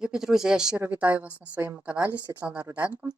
Любі друзі, я щиро вітаю вас на своєму каналі Світлана Руденко.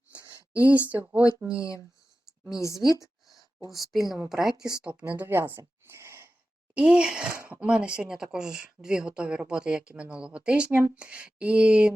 І сьогодні мій звіт у спільному проєкті Стоп недов'язи. І у мене сьогодні також дві готові роботи, як і минулого тижня. І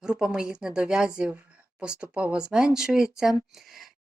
група моїх недов'язів поступово зменшується,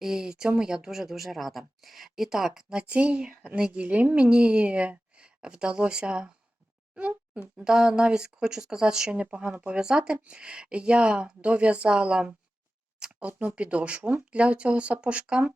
і цьому я дуже-дуже рада. І так, на цій неділі мені вдалося, да, навіть хочу сказати, що непогано пов'язати. Я дов'язала одну підошву для цього сапожка.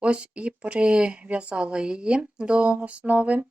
Ось і прив'язала її до основи.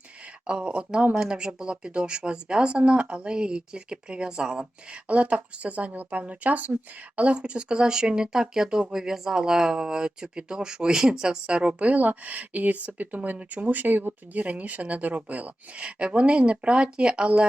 Одна у мене вже була підошва зв'язана, але її тільки прив'язала. Але також це зайняло певно часу. Але хочу сказати, що не так я довго в'язала цю підошву і це все робила. І собі думаю, ну чому ж я його тоді раніше не доробила. Е, Вони не праті, але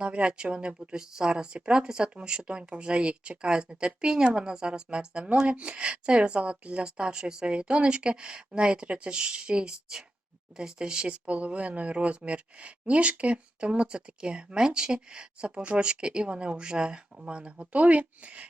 навряд чи вони будуть зараз і пратися, тому що донька вже їх чекає з нетерпінням, вона зараз мерзне в ноги. Це я в'язала для старшої своєї донечки. В неї 36, десь 36,5 розмір ніжки, тому це такі менші сапожочки, і вони вже у мене готові.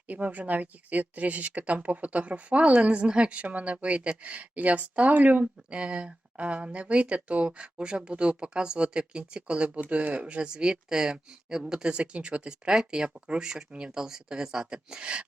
І ми вже навіть їх трішечки там пофотографували. Не знаю, якщо в мене вийде, я вставлю. Е, не вийде, то вже буду показувати в кінці, коли буде вже звіт, е, буде закінчуватись проєкт, і я покажу, що ж мені вдалося дов'язати.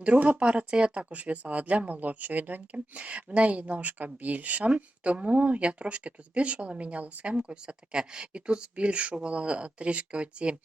Друга пара це я також в'язала для молодшої доньки. В неї ножка більша, тому я трошки тут збільшувала, міняла схемку і все таке. І тут збільшувала трішки оці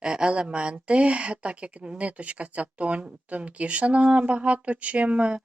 е, елементи, так як ниточка ця тон, тонкіша набагато, чим.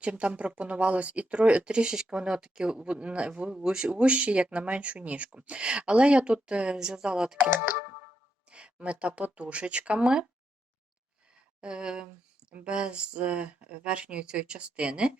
Чим там пропонувалось, і трішечки вони отакі вущі, як на меншу ніжку. Але я тут е, зв'язала такими метапотушечками е, без е, верхньої цієї частини.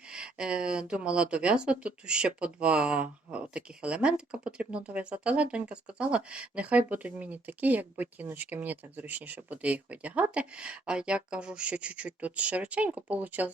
Думала дов'язувати, тут ще по два таких елементика потрібно дов'язати, але донька сказала, нехай будуть мені такі, як ботиночки, мені так зручніше буде їх одягати. А я кажу, що чуть-чуть тут широченько вийшло.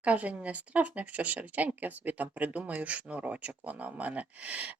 Каже, не страшно, якщо широченько, я собі там придумаю шнурочок. Вона у мене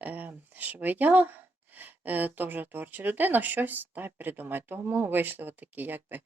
е, швея, е, теж творча людина, щось та й придумає. Тому вийшли отакі, якби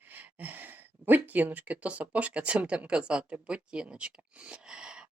ботиночки, то сапожки, це будемо казати, ботиночки.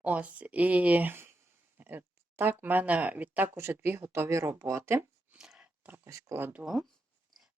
Ось, і е, так в мене відтак уже дві готові роботи. Так ось кладу.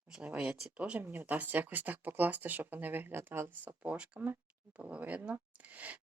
Можливо, я ці теж мені вдасться якось так покласти, щоб вони виглядали сапожками. Було видно.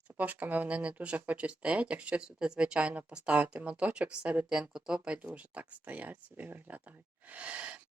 Сапожками вони не дуже хочуть стояти. Якщо сюди, звичайно, поставити моточок всерединку, то байдуже так стоять, собі виглядають.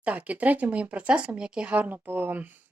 Так, і третім моїм процесом, який гарно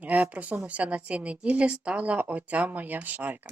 е, просунувся на цій неділі, стала оця моя шайка.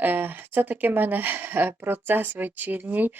Е, Це такий в мене е, процес вечірній,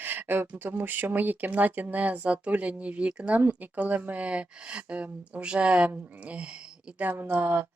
тому що в моїй кімнаті не затуляні вікна, і коли ми вже йдемо на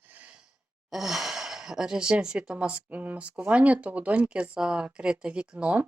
режим світомаскування, то у доньки закрите вікно.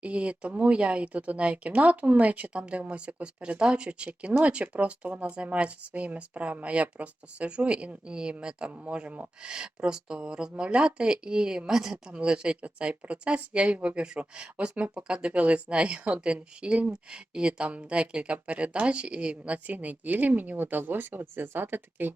І тому я йду до неї в кімнату, ми чи там дивимося якусь передачу, чи кіно, чи просто вона займається своїми справами, а я просто сижу і, і ми там можемо просто розмовляти. І в мене там лежить оцей процес, я його в'яжу. Ось ми поки дивились з нею один фільм і там декілька передач, і на цій неділі мені вдалося зв'язати такий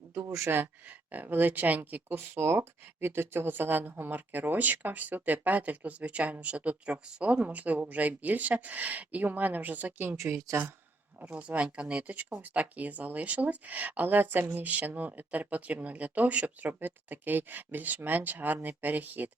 дуже е, величенький кусок від цього зеленого маркерочка. Всюди петель, тут, звичайно, вже до 300, можливо, вже й більше. І у мене вже закінчується розовенька ниточка, ось так її залишилось. Але це мені ще ну, потрібно для того, щоб зробити такий більш-менш гарний перехід.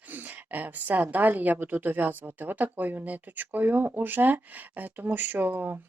Е, Все, далі я буду дов'язувати отакою ниточкою уже, е, тому що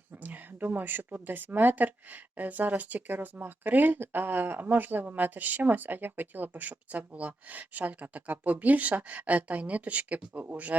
думаю, що тут десь метр. Е, Зараз тільки розмах криль, можливо метр з чимось, а я хотіла би, щоб це була шалька така побільша, та й ниточки б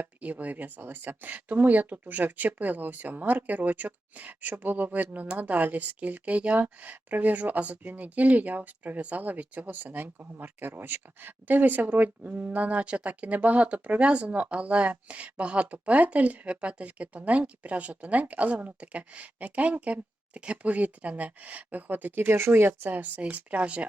б і вив'язалися. Тому я тут вже вчепила ось маркерочок, щоб було видно надалі, скільки я пров'яжу, а за дві неділі я ось пров'язала від цього синенького маркерочка. Дивися, вроді, на наче так і небагато пров'язано, але багато петель, петельки тоненькі, пряжа тоненька, але воно таке м'якеньке, таке повітряне виходить. І в'яжу я це все із пряжі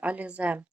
Alize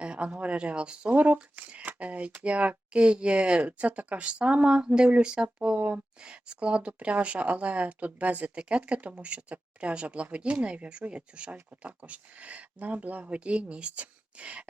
Angora Real 40, е, який це така ж сама, дивлюся по складу пряжа, але тут без етикетки, тому що це пряжа благодійна, і в'яжу я цю шальку також на благодійність.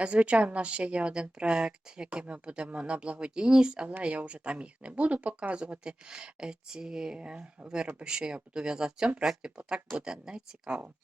Е, Звичайно, у нас ще є один проєкт, який ми будемо на благодійність, але я вже там їх не буду показувати, е, ці вироби, що я буду в'язати в цьому проєкті, бо так буде не цікаво.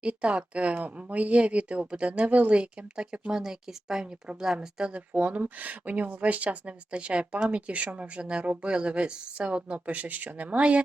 І так, е, моє відео буде невеликим, так як в мене якісь певні проблеми з телефоном. У нього весь час не вистачає пам'яті, що ми вже не робили, все одно пише, що немає.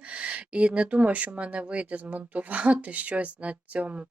І не думаю, що в мене вийде змонтувати щось на цьому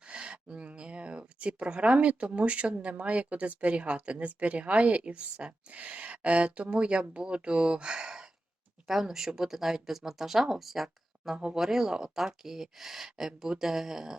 в цій програмі, тому що немає куди зберігати. Не зберігає і все. Е, Тому я буду, певно, що буде навіть без монтажа, ось як наговорила, отак і е, буде е,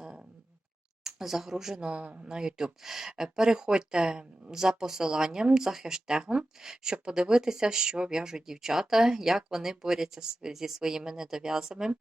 загружено на YouTube. Переходьте за посиланням, за хештегом, щоб подивитися, що в'яжуть дівчата, як вони борються зі своїми недов'язами.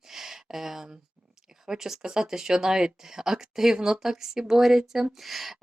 Хочу сказати, що навіть активно так всі борються.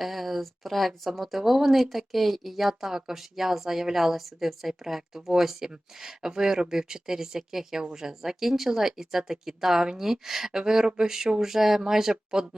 Е, Проект замотивований такий, і я також я заявляла сюди в цей проект 8 виробів, 4 з яких я вже закінчила, і це такі давні вироби, що вже майже по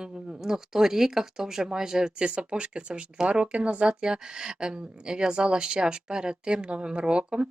ну, хто рік, а хто вже майже ці сапожки, це вже 2 роки назад я ем, в'язала ще аж перед тим Новим роком.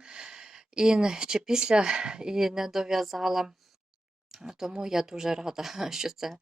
І чи після і не дов'язала. Тому я дуже рада, що це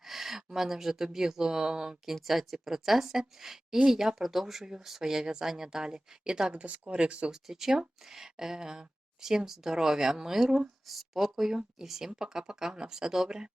в мене вже добігло кінця ці процеси, і я продовжую своє в'язання далі. І так, до скорих зустрічей. Е, Всім здоров'я, миру, спокою і всім пока-пока. На все добре.